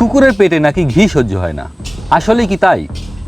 কুকুরের পেটে নাকি ঘি সহ্য হয় না। আসলে কি তাই?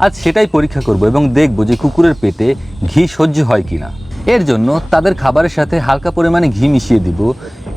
আজ সেটাই পরীক্ষা করব এবং দেখব যে কুকুরের পেটে ঘি সহ্য হয় কি না এর জন্য তাদের খাবারের সাথে হালকা পরিমাণে ঘি মিশিয়ে দিব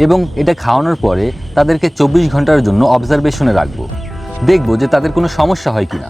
এবং এটা খাওয়ানোর পরে তাদেরকে চব্বিশ ঘণ্টার জন্য অবজারভেশনে রাখব। দেখব যে তাদের কোনো সমস্যা হয় কিনা।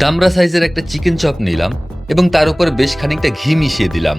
দামরা সাইজের একটা চিকেন চপ নিলাম এবং তার উপর বেশ খানিকটা ঘি মিশিয়ে দিলাম।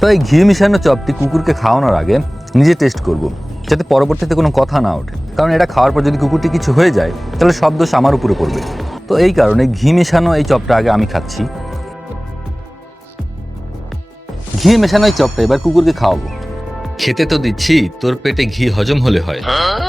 তো এই ঘি মিশানো চপটি কুকুরকে খাওয়ানোর আগে নিজে টেস্ট করব। যাতে পরবর্তীতে কোনো কথা না ওঠে। কারণ এটা খাওয়ার পর যদি কুকুরটি কিছু হয়ে যায় তাহলে সব দোষ আমার উপরে পড়বে। তো এই কারণে ঘি মেশানো এই চপটা আগে আমি খাচ্ছি। ঘি মেশানো এই চপটা এবার কুকুরকে খাওয়াবো। খেতে তো দিচ্ছি তোর পেটে ঘি হজম হলে হয়।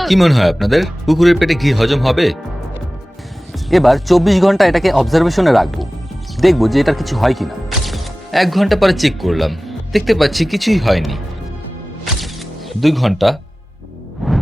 কি মনে হয় আপনাদের? কুকুরের পেটে ঘি হজম হবে? এবার চব্বিশ ঘণ্টা এটাকে অবজারভেশনে রাখব। দেখব যে এটার কিছু হয় কিনা। এক ঘণ্টা পরে চেক করলাম। দেখতে পাচ্ছি কিছুই হয়নি। দুই ঘণ্টা।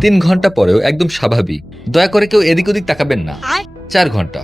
তিন ঘণ্টা পরেও একদম স্বাভাবিক। দয়া করে কেউ এদিক ওদিক তাকাবেন না। চার ঘণ্টা।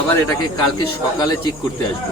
আবার এটাকে কালকে সকালে চেক করতে আসব।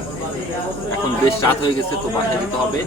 এখন বেশ রাত হয়ে গেছে তো বাসায় যেতে হবে।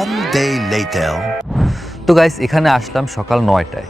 One day later. তো গাইস এখানে আসলাম সকাল নয়টায়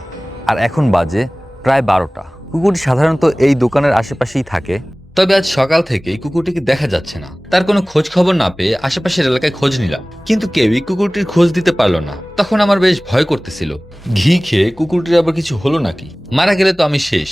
আর এখন বাজে প্রায় বারোটা। কুকুরটি সাধারণত এই দোকানের আশেপাশেই থাকে। তবে আজ সকাল থেকেই কুকুরটিকে দেখা যাচ্ছে না। তার কোনো খোঁজ খবর না পেয়ে আশেপাশের এলাকায় খোঁজ নিলাম। কিন্তু কেউই কুকুরটির খোঁজ দিতে পারল না। তখন আমার বেশ ভয় করতেছিল। ঘি খেয়ে কুকুরটির আবার কিছু হলো নাকি? মারা গেলে তো আমি শেষ।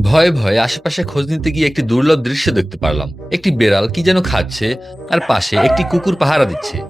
ভয়ে ভয়ে আশেপাশে খোঁজ নিতে গিয়ে একটি দুর্লভ দৃশ্য দেখতে পারলাম। একটি বেড়াল কি যেন খাচ্ছে আর পাশে একটি কুকুর পাহারা দিচ্ছে।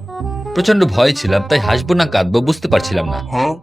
প্রচণ্ড ভয় ছিলাম তাই হাসবো না কাঁদবো বুঝতে পারছিলাম না।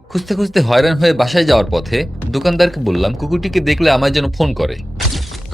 খুঁজতে খুঁজতে হয়রান হয়ে বাসায় যাওয়ার পথে দোকানদারকে বললাম কুকুরটিকে দেখলে আমায় যেন ফোন করে।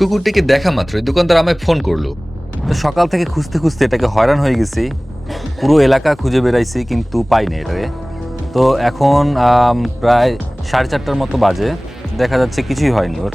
কুকুরটিকে দেখা মাত্রই দোকানদার আমায় ফোন করল। তো সকাল থেকে খুঁজতে খুঁজতে এটাকে হয়রান হয়ে গেছি। পুরো এলাকা খুঁজে বেড়াইছি, কিন্তু পাইনি এটাকে। তো এখন প্রায় সাড়ে চারটার মতো বাজে। দেখা যাচ্ছে কিছুই হয়নি ওর।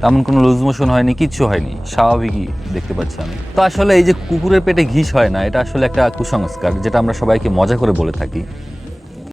তেমন কোনো লুজ মোশন হয়নি, কিচ্ছু হয়নি। স্বাভাবিকই দেখতে পাচ্ছি আমি। তো আসলে এই যে কুকুরের পেটে ঘিস হয় না, এটা আসলে একটা কুসংস্কার, যেটা আমরা সবাইকে মজা করে বলে থাকি।